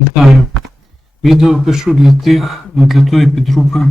Вітаю. Відео пишу для тих, для тої підгрупи,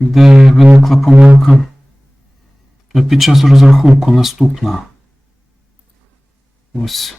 де виникла помилка під час розрахунку наступна. Ось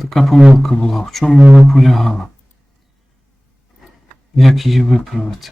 така помилка була. В чому вона полягала? Як її виправити?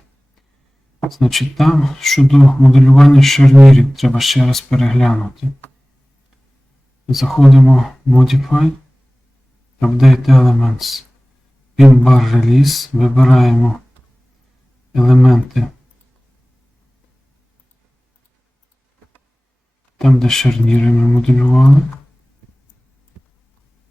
Значить, там щодо моделювання шарнірів треба ще раз переглянути. Заходимо в Modify, Update Elements, Pin Bar Release, вибираємо елементи там, де шарніри ми моделювали.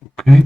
Окей.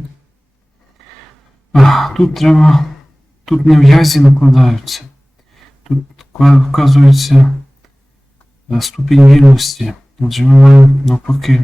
Тут треба. Тут не в'язі накладаються. Тут вказується ступінь вільності. Отже, ми маємо навпаки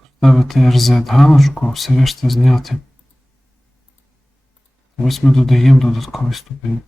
поставити RZ галочку, а все решта зняти. Ось ми додаємо додатковий ступінь.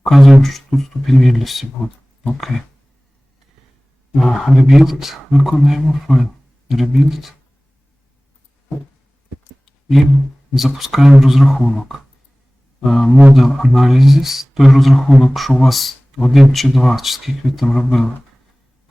Вказуємо, що тут ступінь вільності буде. Окей. Rebuild виконуємо файл. Rebuild. І запускаємо розрахунок. Model Analysis, той розрахунок, що у вас один чи два, чи скільки ви там робили.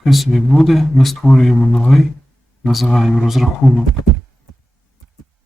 Хай собі буде. Ми створюємо новий, називаємо розрахунок.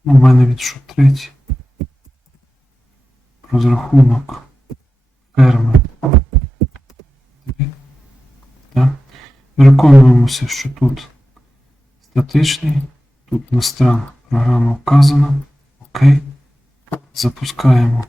У мене відшов третій. Розрахунок ферми. Переконуємося, що тут статичний, тут на стран програма вказана. Окей. Запускаємо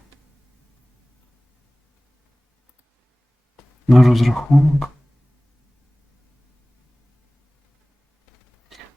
на розрахунок.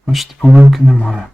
Бачите, помилки немає.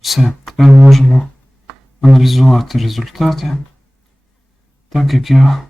Все, тепер можемо аналізувати результати, так як я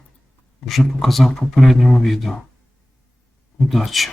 вже показав в попередньому відео. Удачі!